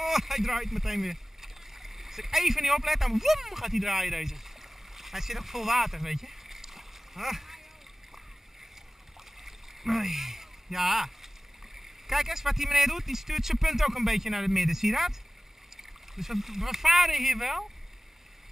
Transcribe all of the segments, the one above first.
Oh, hij draait meteen weer. Als ik even niet oplet, dan woem, gaat hij draaien deze. Hij zit ook vol water, weet je. Ah. Ja. Kijk eens wat die meneer doet. Die stuurt zijn punt ook een beetje naar het midden. Zie je dat? Dus we, we varen hier wel.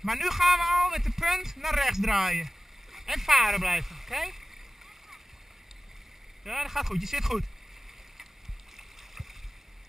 Maar nu gaan we al met de punt naar rechts draaien. En varen blijven, oké? Ja, dat gaat goed. Je zit goed.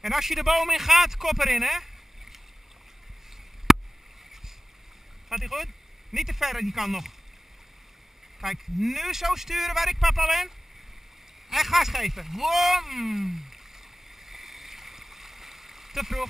En als je de boom in gaat, kop erin, hè? Gaat hij goed? Niet te ver, die kan nog. Kijk, nu zo sturen waar ik papa ben. En gas geven. Wom. Te vroeg.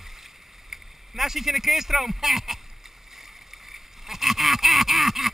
Nou zit je in een keerstroom.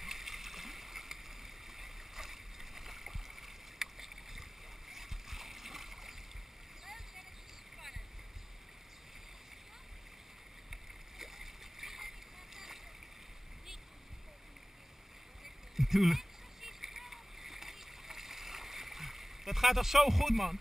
Dat gaat toch zo goed, man.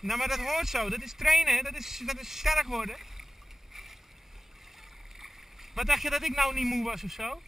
Nou, maar dat hoort zo. Dat is trainen. Dat is, dat is sterk worden. Wat dacht je dat ik nou niet moe was of zo?